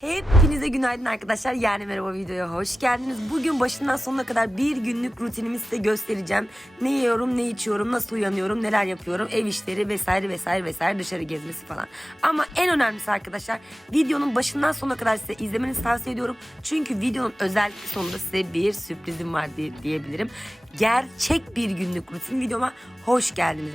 Hepinize günaydın arkadaşlar. Yani merhaba videoya hoş geldiniz. Bugün başından sonuna kadar bir günlük rutinimi size göstereceğim. Ne yiyorum, ne içiyorum, nasıl uyanıyorum, neler yapıyorum, ev işleri vesaire vesaire vesaire dışarı gezmesi falan. Ama en önemlisi arkadaşlar videonun başından sonuna kadar size izlemenizi tavsiye ediyorum. Çünkü videonun özellikle sonunda size bir sürprizim var diye, diyebilirim. Gerçek bir günlük rutin videoma hoş geldiniz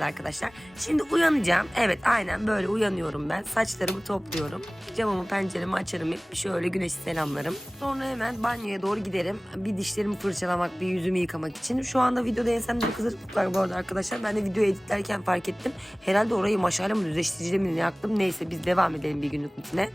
arkadaşlar. Şimdi uyanacağım. Evet aynen böyle uyanıyorum ben. Saçlarımı topluyorum. Camımı penceremi açarım hep. Şöyle güneşi selamlarım. Sonra hemen banyoya doğru giderim. Bir dişlerimi fırçalamak, bir yüzümü yıkamak için. Şu anda videoda ensemde kızarıklık var bu arada arkadaşlar. Ben de video editlerken fark ettim. Herhalde orayı maşayla mı düzleştiriciyle mi ne yaktım. Neyse biz devam edelim bir günlük rutine.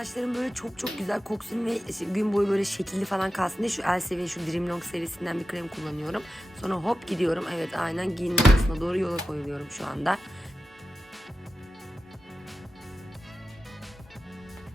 Saçlarım böyle çok çok güzel koksun ve gün boyu böyle şekilli falan kalsın diye şu Elsevier'in şu Dream Long serisinden bir krem kullanıyorum. Sonra hop gidiyorum. Evet aynen giyinme odasına doğru yola koyuluyorum şu anda.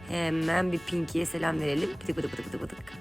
Hemen bir Pinky'ye selam verelim. Pıtık pıtık pıtık pıtık pıtık.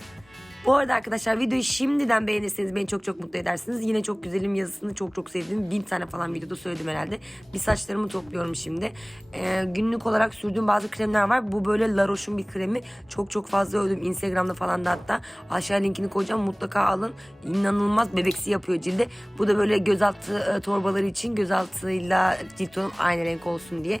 Bu arada arkadaşlar videoyu şimdiden beğenirseniz beni çok çok mutlu edersiniz. Yine çok güzelim yazısını çok çok sevdim. Bin tane falan videoda söyledim herhalde. Bir saçlarımı topluyorum şimdi. Ee, günlük olarak sürdüğüm bazı kremler var. Bu böyle La Roche'un bir kremi. Çok çok fazla övdüm. Instagram'da falan da hatta. Aşağı linkini koyacağım. Mutlaka alın. İnanılmaz bebeksi yapıyor cilde. Bu da böyle gözaltı e, torbaları için gözaltıyla cilt tonum aynı renk olsun diye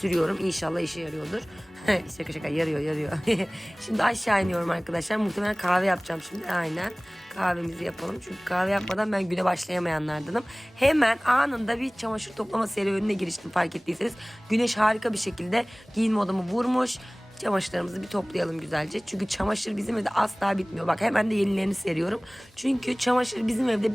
sürüyorum. İnşallah işe yarıyordur. şaka şaka yarıyor yarıyor. şimdi aşağı iniyorum arkadaşlar. Muhtemelen kahve yapacağım şimdi. Aynen. Kahvemizi yapalım. Çünkü kahve yapmadan ben güne başlayamayanlardanım. Hemen anında bir çamaşır toplama serüvenine giriştim fark ettiyseniz. Güneş harika bir şekilde giyinme odamı vurmuş. Çamaşırlarımızı bir toplayalım güzelce. Çünkü çamaşır bizim evde asla bitmiyor. Bak hemen de yenilerini seriyorum. Çünkü çamaşır bizim evde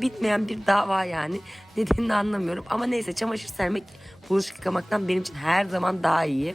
bitmeyen bir dava yani. Nedenini anlamıyorum. Ama neyse çamaşır sermek bulaşık yıkamaktan benim için her zaman daha iyi.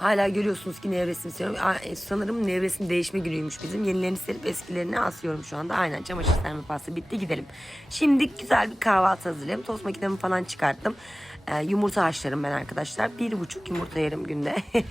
Hala görüyorsunuz ki nevresimi seriyorum. Aa, e, Sanırım nevresim değişme günüymüş bizim. Yenilerini serip eskilerini asıyorum şu anda. Aynen çamaşır serme pastası bitti gidelim. Şimdi güzel bir kahvaltı hazırlayayım. Tost makinemi falan çıkarttım. Ee, yumurta haşlarım ben arkadaşlar. Bir buçuk yumurta yerim günde.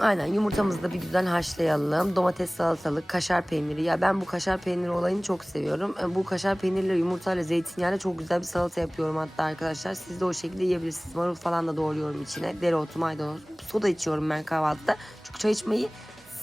Aynen yumurtamızı da bir güzel haşlayalım. Domates salatalık, kaşar peyniri. Ya ben bu kaşar peyniri olayını çok seviyorum. E, Bu kaşar peyniriyle yumurtayla zeytinyağıyla çok güzel bir salata yapıyorum hatta arkadaşlar. Siz de o şekilde yiyebilirsiniz. Marul falan da doğruyorum içine. Dereotu, maydanoz. Soda içiyorum ben kahvaltıda. Çünkü çay içmeyi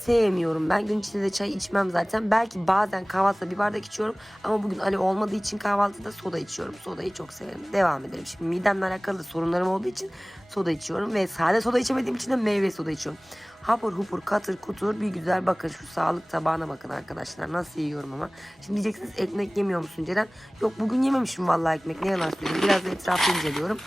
sevmiyorum ben. Gün içinde de çay içmem zaten. Belki bazen kahvaltıda bir bardak içiyorum. Ama bugün Ali olmadığı için kahvaltıda soda içiyorum. Sodayı çok severim. Devam edelim. Şimdi midemle alakalı sorunlarım olduğu için soda içiyorum. Ve sade soda içemediğim için de meyve soda içiyorum. Hapur hupur katır kutur bir güzel bakın şu sağlık tabağına bakın arkadaşlar. Nasıl yiyorum ama. Şimdi diyeceksiniz ekmek yemiyor musun Ceren? Yok bugün yememişim vallahi ekmek. Ne yalan söyleyeyim. Biraz da etrafı inceliyorum.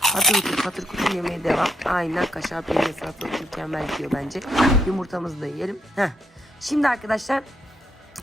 Hatır hutur katır kutur yemeye devam. Aynen kaşar peynir salatalık mükemmel gidiyor bence. Yumurtamızı da yiyelim. Heh. Şimdi arkadaşlar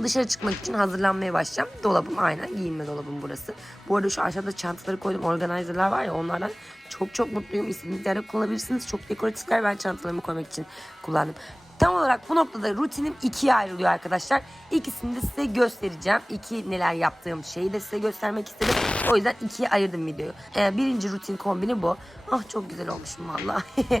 Dışarı çıkmak için hazırlanmaya başlayacağım. Dolabım aynen giyinme dolabım burası. Bu arada şu aşağıda çantaları koydum. Organizer'lar var ya onlardan çok çok mutluyum. İstediğiniz yerde kullanabilirsiniz. Çok dekoratifler ben çantalarımı koymak için kullandım. Tam olarak bu noktada rutinim ikiye ayrılıyor arkadaşlar. İkisini de size göstereceğim. İki neler yaptığım şeyi de size göstermek istedim. O yüzden ikiye ayırdım videoyu. Ee, birinci rutin kombini bu. Ah çok güzel olmuşum valla.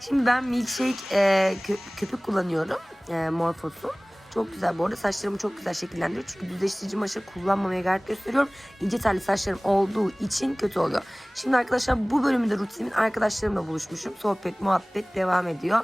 Şimdi ben milkshake e, kö- köpük kullanıyorum. E, Morphos'un. Çok güzel bu arada saçlarımı çok güzel şekillendiriyor. Çünkü düzleştirici maşa kullanmamaya gayret gösteriyorum. İnce telli saçlarım olduğu için kötü oluyor. Şimdi arkadaşlar bu bölümünde rutinimin arkadaşlarımla buluşmuşum. Sohbet, muhabbet devam ediyor.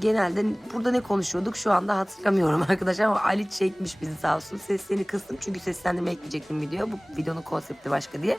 Genelde burada ne konuşuyorduk şu anda hatırlamıyorum arkadaşlar ama Ali çekmiş bizi sağ olsun. Seslerini kıstım çünkü seslendirme ekleyecektim video. Bu videonun konsepti başka diye.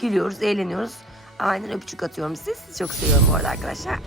Gülüyoruz, eğleniyoruz. Aynen öpücük atıyorum size. Sizi çok seviyorum bu arada arkadaşlar.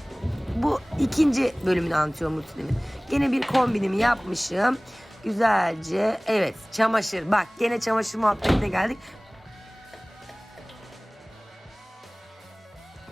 Bu ikinci bölümünü anlatıyorum rutinimin. Gene bir kombinimi yapmışım. Güzelce. Evet çamaşır. Bak gene çamaşır muhabbetine geldik.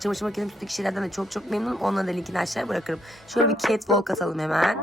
Çamaşır makinenin üstteki şeylerden de çok çok memnunum. Onların da linkini aşağıya bırakırım. Şöyle bir catwalk atalım hemen.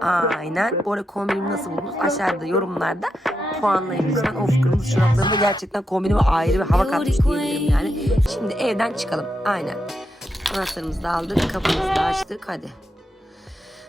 Aynen. Bu arada kombinimi nasıl buldunuz? Aşağıda yorumlarda puanlayın lütfen. Of kırmızı çoraplarım da gerçekten kombinime ayrı bir hava katmış diyebilirim yani. Şimdi evden çıkalım. Aynen. Anahtarımızı da aldık. Kapımızı da açtık. Hadi.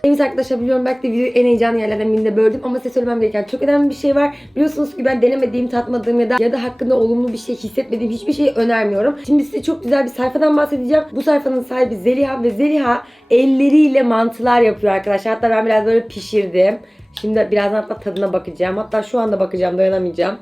Evet arkadaşlar biliyorum belki de videoyu en heyecanlı yerlerden birinde böldüm ama size söylemem gereken çok önemli bir şey var. Biliyorsunuz ki ben denemediğim, tatmadığım ya da ya da hakkında olumlu bir şey hissetmediğim hiçbir şeyi önermiyorum. Şimdi size çok güzel bir sayfadan bahsedeceğim. Bu sayfanın sahibi Zeliha ve Zeliha elleriyle mantılar yapıyor arkadaşlar. Hatta ben biraz böyle pişirdim. Şimdi birazdan hatta tadına bakacağım. Hatta şu anda bakacağım dayanamayacağım.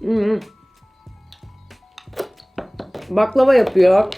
Hmm. Baklava yapıyor.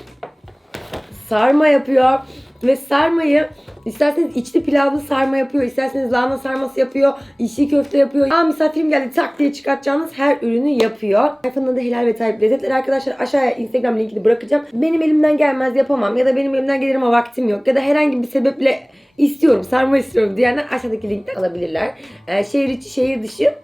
Sarma yapıyor. Ve sarmayı isterseniz içli pilavlı sarma yapıyor, isterseniz lahana sarması yapıyor, içli köfte yapıyor. Aa misafirim geldi tak diye çıkartacağınız her ürünü yapıyor. Sayfanın adı Helal ve Tayyip Lezzetler. Arkadaşlar aşağıya Instagram linkini bırakacağım. Benim elimden gelmez yapamam ya da benim elimden gelir ama vaktim yok ya da herhangi bir sebeple istiyorum, sarma istiyorum diyenler aşağıdaki linkten alabilirler. Ee, şehir içi, şehir dışı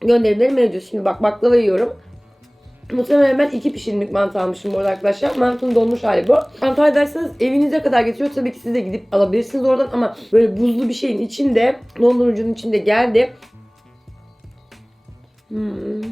gönderimleri mevcut. Şimdi bak baklava yiyorum. Muhtemelen ben iki pişirimlik mantı almışım bu arkadaşlar. Mantının donmuş hali bu. Antalya'daysanız evinize kadar getiriyor. Tabii ki siz de gidip alabilirsiniz oradan ama böyle buzlu bir şeyin içinde, dondurucunun içinde geldi. Hmm.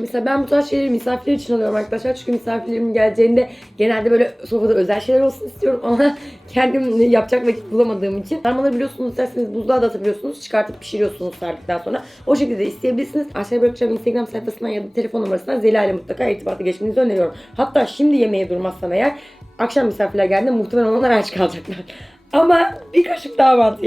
Mesela ben bu tarz şeyleri misafirler için alıyorum arkadaşlar. Çünkü misafirlerim geleceğinde genelde böyle sofrada özel şeyler olsun istiyorum ama kendim yapacak vakit bulamadığım için. Sarmaları biliyorsunuz isterseniz buzluğa da atabiliyorsunuz. Çıkartıp pişiriyorsunuz sardikten sonra. O şekilde isteyebilirsiniz. Aşağıya bırakacağım Instagram sayfasından ya da telefon numarasından Zeliha ile mutlaka irtibata geçmenizi öneriyorum. Hatta şimdi yemeğe durmazsam eğer akşam misafirler geldiğinde muhtemelen onlar aç kalacaklar. Ama bir kaşık daha mantı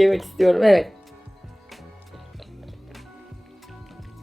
yemek istiyorum. Evet.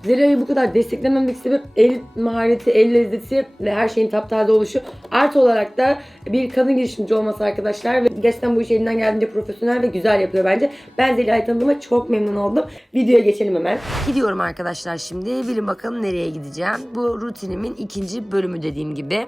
Zeliha'yı bu kadar desteklememdeki sebep el mahareti, el lezzeti ve her şeyin taptaze oluşu. Artı olarak da bir kadın girişimci olması arkadaşlar ve gerçekten bu işi elinden geldiğince profesyonel ve güzel yapıyor bence. Ben Zeliha'yı tanıdığıma çok memnun oldum. Videoya geçelim hemen. Gidiyorum arkadaşlar şimdi. Bilin bakalım nereye gideceğim. Bu rutinimin ikinci bölümü dediğim gibi.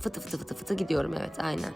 Fıtı fıtı fıtı fıtı gidiyorum evet aynen.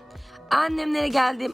Annemlere geldim.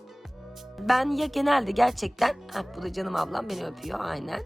Ben ya genelde gerçekten... Ha, bu da canım ablam beni öpüyor aynen.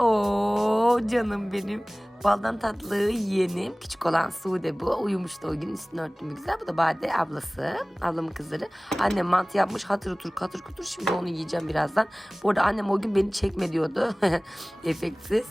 Oo canım benim. Baldan tatlı yeğenim. Küçük olan Sude bu. Uyumuştu o gün üstünü örttüm güzel. Bu da Bade ablası. Ablamın kızları. Annem mantı yapmış. Hatır otur katır kutur. Şimdi onu yiyeceğim birazdan. Bu arada annem o gün beni çekme diyordu. Efektsiz.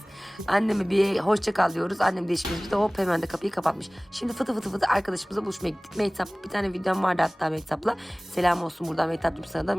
Anneme bir hoşça kal diyoruz. Annem de işimiz de hop hemen de kapıyı kapatmış. Şimdi fıtı fıtı fıtı arkadaşımıza buluşmaya gittik. Mehtap bir tane videom vardı hatta Mehtap'la. Selam olsun buradan Mehtap'cığım sana da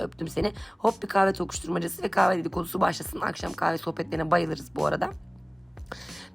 öptüm seni. Hop bir kahve tokuşturmacası ve kahve dedikodusu başlasın. Akşam kahve sohbetlerine bayılırız bu arada.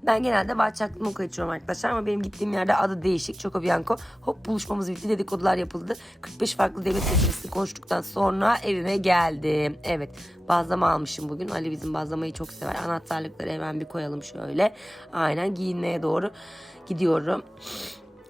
Ben genelde Bahçaklı Moka içiyorum arkadaşlar ama benim gittiğim yerde adı değişik. Choco Bianco. Hop buluşmamız bitti. Dedikodular yapıldı. 45 farklı devlet meselesini konuştuktan sonra evime geldim. Evet bazlama almışım bugün. Ali bizim bazlamayı çok sever. Anahtarlıkları hemen bir koyalım şöyle. Aynen giyinmeye doğru gidiyorum.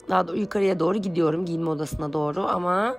Daha doğru yukarıya doğru gidiyorum giyinme odasına doğru ama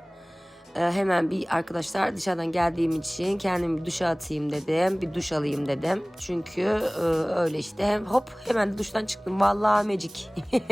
hemen bir arkadaşlar dışarıdan geldiğim için kendimi bir duşa atayım dedim. Bir duş alayım dedim. Çünkü e, öyle işte hop hemen duştan çıktım. Vallahi magic.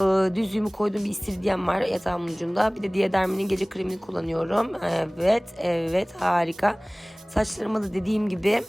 E, Düzlüğümü koydum bir istiridyem var yatağımın ucunda. Bir de Diadermi'nin gece kremini kullanıyorum. Evet, evet harika. Saçlarıma da dediğim gibi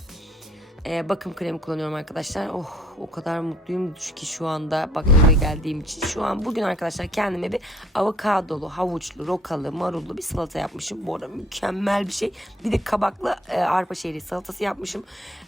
e, bakım kremi kullanıyorum arkadaşlar. Oh o kadar mutluyum ki şu anda bak eve geldiğim için. Şu an bugün arkadaşlar kendime bir avokadolu, havuçlu, rokalı, marullu bir salata yapmışım. Bu arada mükemmel bir şey. Bir de kabaklı e, arpa şehri salatası yapmışım.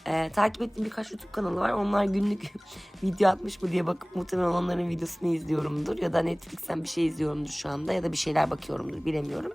E, takip ettiğim birkaç YouTube kanalı var. Onlar günlük video atmış mı diye bakıp muhtemelen onların videosunu izliyorumdur. Ya da Netflix'ten bir şey izliyorumdur şu anda. Ya da bir şeyler bakıyorumdur bilemiyorum.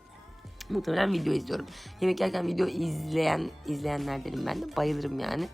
Muhtemelen video izliyorum. Yemek yerken video izleyen izleyenlerdenim ben de. Bayılırım yani.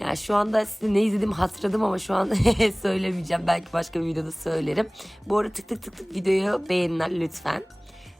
Yani şu anda size ne izledim hatırladım ama şu an söylemeyeceğim. Belki başka bir videoda söylerim. Bu arada tık tık tık tık videoyu beğenin lütfen.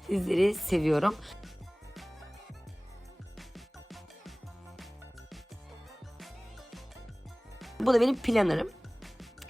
Sizleri seviyorum. Bu da benim planlarım.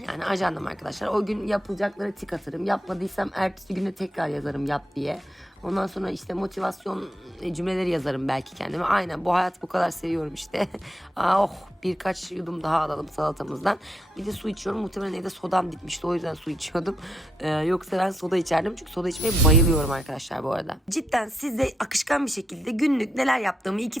Yani ajandam arkadaşlar. O gün yapılacakları tik atarım. Yapmadıysam ertesi günde tekrar yazarım yap diye. Ondan sonra işte motivasyon e, cümleleri yazarım belki kendime. Aynen bu hayat bu kadar seviyorum işte. Aa, oh birkaç yudum daha alalım salatamızdan. Bir de su içiyorum. Muhtemelen evde sodam bitmişti. O yüzden su içiyordum. Ee, yoksa ben soda içerdim. Çünkü soda içmeye bayılıyorum arkadaşlar bu arada. Cidden size akışkan bir şekilde günlük neler yaptığımı iki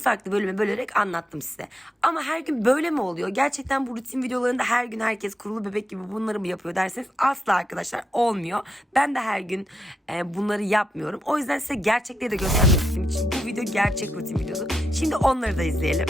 farklı bölüme bölerek anlattım size. Ama her gün böyle mi oluyor? Gerçekten bu rutin videolarında her gün herkes kurulu bebek gibi bunları mı yapıyor derseniz asla arkadaşlar olmuyor. Ben de her gün e, bunları yapmıyorum. O yüzden size gerçekleri de göstermek istediğim için bu video gerçek rutin videosu. Şimdi onları da izleyelim.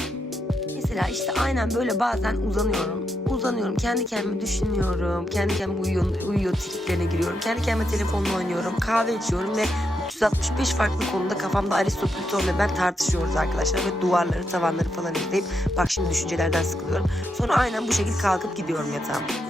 Mesela işte aynen böyle bazen uzanıyorum. Uzanıyorum. Kendi kendime düşünüyorum. Kendi kendime uyuyor, uyuyor triklerine giriyorum. Kendi kendime telefonla oynuyorum. Kahve içiyorum ve 365 farklı konuda kafamda Aristo, Plüton ve ben tartışıyoruz arkadaşlar. Ve duvarları, tavanları falan izleyip bak şimdi düşüncelerden sıkılıyorum. Sonra aynen bu şekilde kalkıp gidiyorum yatağıma.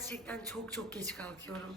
Gerçekten çok çok geç kalkıyorum.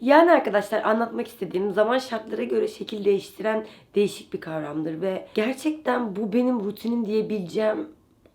Yani arkadaşlar anlatmak istediğim zaman şartlara göre şekil değiştiren değişik bir kavramdır ve gerçekten bu benim rutinim diyebileceğim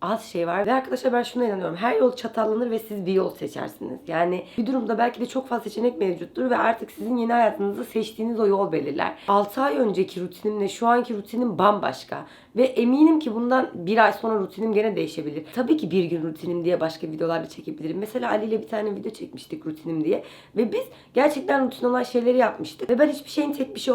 az şey var. Ve arkadaşlar ben şuna inanıyorum. Her yol çatallanır ve siz bir yol seçersiniz. Yani bir durumda belki de çok fazla seçenek mevcuttur ve artık sizin yeni hayatınızda seçtiğiniz o yol belirler. 6 ay önceki rutinimle şu anki rutinim bambaşka. Ve eminim ki bundan bir ay sonra rutinim gene değişebilir. Tabii ki bir gün rutinim diye başka videolarda çekebilirim. Mesela Ali ile bir tane video çekmiştik rutinim diye. Ve biz gerçekten rutin olan şeyleri yapmıştık. Ve ben hiçbir şeyin tek bir şey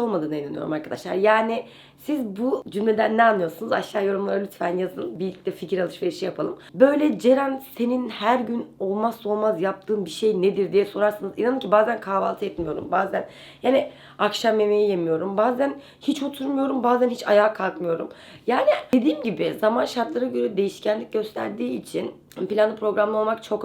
olmadığına inanıyorum arkadaşlar. Yani siz bu cümleden ne anlıyorsunuz? Aşağı yorumlara lütfen yazın. Birlikte fikir alışverişi yapalım. Böyle Ceren senin her gün olmazsa olmaz yaptığın bir şey nedir diye sorarsanız inanın ki bazen kahvaltı etmiyorum. Bazen yani akşam yemeği yemiyorum. Bazen hiç oturmuyorum. Bazen hiç ayağa kalkmıyorum. Yani dediğim gibi zaman şartlara göre değişkenlik gösterdiği için planlı programlı olmak çok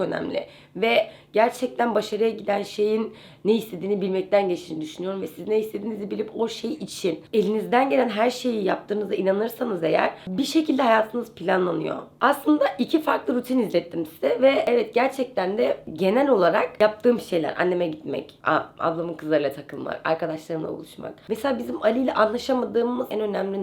önemli. Ve gerçekten başarıya giden şeyin ne istediğini bilmekten geçtiğini düşünüyorum. Ve siz ne istediğinizi bilip o şey için elinizden gelen her şeyi yaptığınıza inanırsanız eğer bir şekilde hayatınız planlanıyor. Aslında iki farklı rutin izlettim size ve evet gerçekten de genel olarak yaptığım şeyler anneme gitmek, ablamın kızlarıyla takılmak, arkadaşlarımla buluşmak. Mesela bizim Ali ile anlaşamadığımız en önemli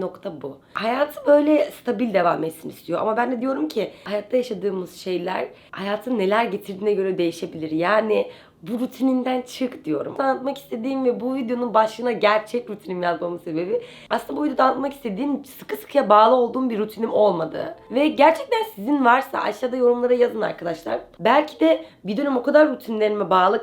nokta bu. Hayatı böyle stabil devam etsin istiyor ama ben de diyorum ki hayatta yaşadığımız şeyler hayatın neler getirdiğine göre değişebilir. Yani bu rutininden çık diyorum. Anlatmak istediğim ve bu videonun başlığına gerçek rutinim yazmamın sebebi aslında bu videoda anlatmak istediğim sıkı sıkıya bağlı olduğum bir rutinim olmadı. Ve gerçekten sizin varsa aşağıda yorumlara yazın arkadaşlar. Belki de bir dönem o kadar rutinlerime bağlı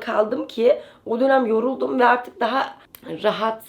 kaldım ki o dönem yoruldum ve artık daha rahat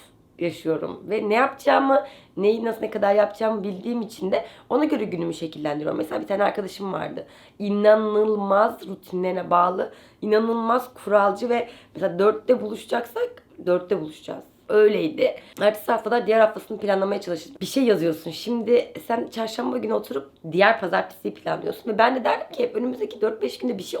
yaşıyorum ve ne yapacağımı, neyi nasıl ne kadar yapacağımı bildiğim için de ona göre günümü şekillendiriyorum. Mesela bir tane arkadaşım vardı. İnanılmaz rutinlerine bağlı, inanılmaz kuralcı ve mesela dörtte buluşacaksak dörtte buluşacağız. Öyleydi. Ertesi haftada diğer haftasını planlamaya çalıştık. Bir şey yazıyorsun. Şimdi sen çarşamba günü oturup diğer pazartesiyi planlıyorsun. Ve ben de derdim ki hep önümüzdeki 4-5 günde bir şey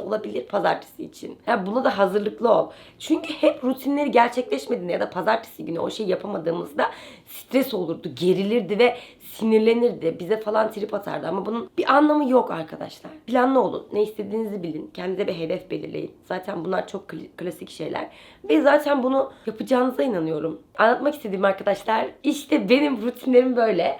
olabilir pazartesi için. Ya buna da hazırlıklı ol. Çünkü hep rutinleri gerçekleşmediğinde ya da pazartesi günü o şeyi yapamadığımızda stres olurdu, gerilirdi ve sinirlenirdi. Bize falan trip atardı ama bunun bir anlamı yok arkadaşlar. Planlı olun. Ne istediğinizi bilin. Kendinize bir hedef belirleyin. Zaten bunlar çok klasik şeyler. Ve zaten bunu yapacağınıza inanıyorum. Anlatmak istediğim arkadaşlar işte benim rutinlerim böyle.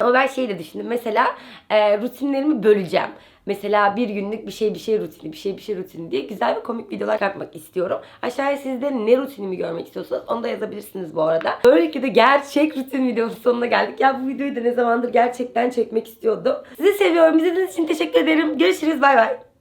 Ama ben şey de düşündüm. Mesela e, rutinlerimi böleceğim. Mesela bir günlük bir şey bir şey rutini, bir şey bir şey rutini diye güzel ve komik videolar yapmak istiyorum. Aşağıya siz de ne rutinimi görmek istiyorsanız onu da yazabilirsiniz bu arada. Böylelikle de gerçek rutin videonun sonuna geldik. Ya bu videoyu da ne zamandır gerçekten çekmek istiyordum. Sizi seviyorum. İzlediğiniz için teşekkür ederim. Görüşürüz. Bay bay.